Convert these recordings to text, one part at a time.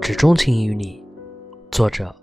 只钟情于你。作者：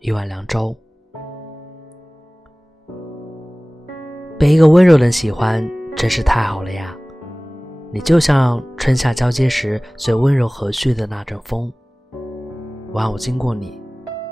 一碗凉粥。被一个温柔人喜欢，真是太好了呀！你就像春夏交接时最温柔和煦的那阵风，万物经过你，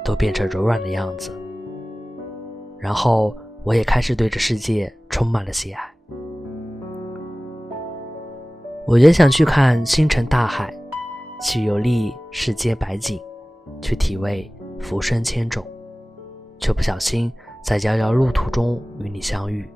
都变成柔软的样子。然后，我也开始对这世界充满了喜爱。我也想去看星辰大海，去游历世间百景，去体味浮生千种，却不小心在遥遥路途中与你相遇，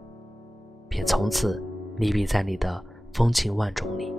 便从此溺毙在你的风情万种里。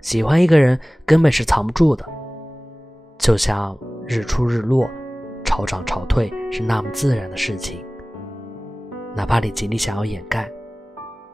喜欢一个人根本是藏不住的，就像日出日落、潮涨潮退是那么自然的事情。哪怕你极力想要掩盖，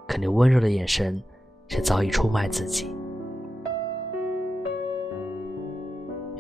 可你温柔的眼神。却早已出卖自己。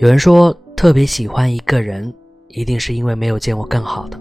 有人说，特别喜欢一个人，一定是因为没有见过更好的。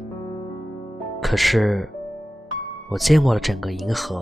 可是，我见过了整个银河，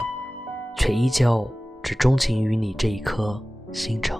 却依旧只钟情于你这一颗星辰。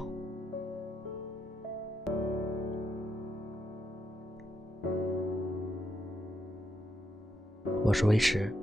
我是魏石。